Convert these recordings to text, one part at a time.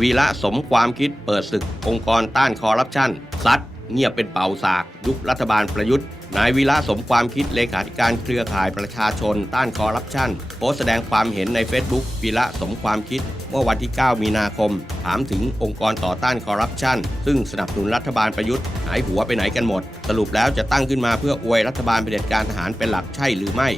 วีระสมความคิดเปิดศึกองค์กรต้านคอร์รัปชันซัดเงียบเป็นเป่าสากยุครัฐบาลประยุทธ์นายวีระสมความคิดเลขาธิการเครือข่ายประชาชนต้านคอร์รัปชันโพสต์แสดงความเห็นใน Facebook วีระสมความคิด เมื่อวันที่ 9 มีนาคม ถามถึงองค์กรต่อต้านคอร์รัปชันซึ่งสนับสนุนรัฐบาลประยุทธ์หายหัวไปไหนกันหมด สรุปแล้วจะตั้งขึ้นมาเพื่ออวยรัฐบาลเผด็จการทหารเป็นหลักใช่หรือไม่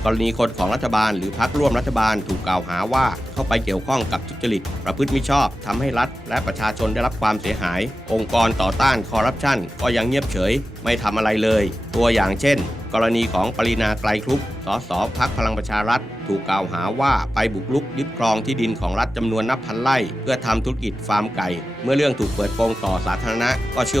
กรณีคนของรัฐบาลหรือพรรคร่วมรัฐบาลถูกกล่าวหาว่า เข้าไปเกี่ยวข้องกับทุจริต ประพฤติมิชอบทำให้รัฐ และประชาชนได้รับความเสียหาย องค์กรต่อต้านคอร์รัปชันก็ยังเงียบเฉย ไม่ทำอะไรเลย ตัวอย่างางเช่น กรณีของปรินาไกลครุปสสพักพลังประชารัฐ ถูกกล่าวหาว่าไปบุกรุกยึดครองที่ดินของรัฐจำนวนนับพันไร่ เพื่อทำธุรกิจฟาร์มไก่ เมื่อเรื่องถูกเปิดโปงต่อสาธารณะ ก็เชื่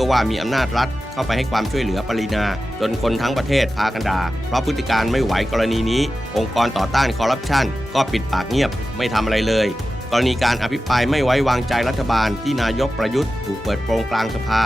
อว่ามีอำนาจรัฐ เข้าไปให้ความช่วยเหลือปรินา จนคนทั้งประเทศพากันด่าเพราะพฤติการไม่ไหวกรณีนี้ องค์กรต่อต้านคอร์รัปชันก็ปิดปากเงียบไม่ทำอะไรเลยกรณีการอภิปรายไม่ไว้วางใจรัฐบาลที่นายกประยุทธ์ถูกเปิดโปงกลางสภา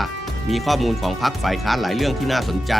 มีข้อมูลของพรรคฝ่ายค้านหลายเรื่องที่น่าสนใจ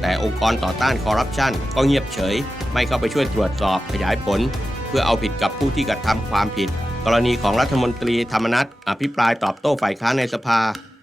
แต่องค์กรต่อต้านคอร์รัปชันก็เงียบเฉย ไม่เข้าไปช่วยตรวจสอบขยายผล เพื่อเอาผิดกับผู้ที่กระทำความผิด กรณีของรัฐมนตรีธรรมนัฐอภิปรายตอบโต้ฝ่ายค้านในสภา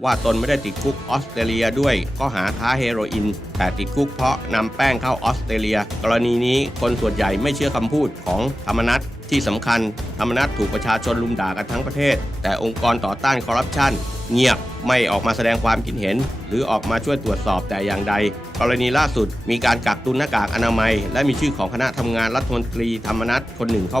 ว่าตนไม่ได้ติดคุกออสเตรเลียด้วยข้อหาค้าเฮโรอีนแต่ติดคุกเพราะนำแป้งเข้าออสเตรเลีย กรณีนี้คนส่วนใหญ่ไม่เชื่อคำพูดของธรรมนัฐ ที่สำคัญธรรมนัฐถูกประชาชนลุมด่ากันทั้งประเทศ แต่องค์กรต่อต้านคอร์รัปชันเงียบไม่ออกมาแสดงความคิดเห็น หรือออกมาช่วยตรวจสอบแต่อย่างใด กรณีล่าสุดมีการกักตุนหน้ากากอนามัย และมีชื่อของคณะทำงานรัฐมนตรีธรรมนัฐคนหนึ่งเข้า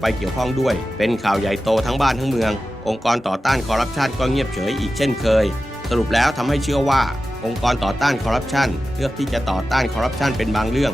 ไปเกี่ยวข้องด้วย เป็นข่าวใหญ่โตทั้งบ้านทั้งเมือง องค์กรต่อต้านคอร์รัปชันก็เงียบเฉยอีกเช่นเคย สรุปแล้วทำให้เชื่อว่า องค์กรต่อต้านคอร์รัปชันเลือกที่จะต่อต้านคอร์รัปชันเป็นบางเรื่อง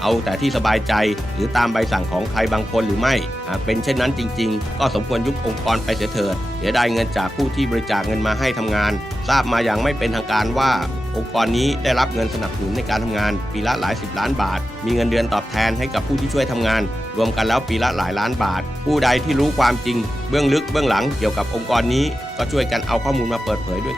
เอาแต่ที่สบายใจ หรือตามใบสั่งของใครบางคนหรือไม่ หากเป็นเช่นนั้นจริง ๆ ก็สมควรยุบองค์กรไปเสียเถิดเสียดายเงินจากผู้ที่บริจาคเงินมาให้ทำงาน ทราบมาอย่างไม่เป็นทางการว่าองค์กรนี้ได้รับเงินสนับสนุนในการทำงาน ปีละหลายสิบล้านบาท มีเงินเดือนตอบแทนให้กับผู้ที่ช่วยทำงาน รวมกันแล้วปีละหลายล้านบาท ผู้ใดที่รู้ความจริง เบื้องลึกเบื้องหลังเกี่ยวกับองค์กรนี้ ก็ช่วยกันเอาข้อมูลมาเปิดเผยด้วย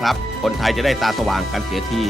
ครับ คนไทยจะได้ตาสว่างกันเสียที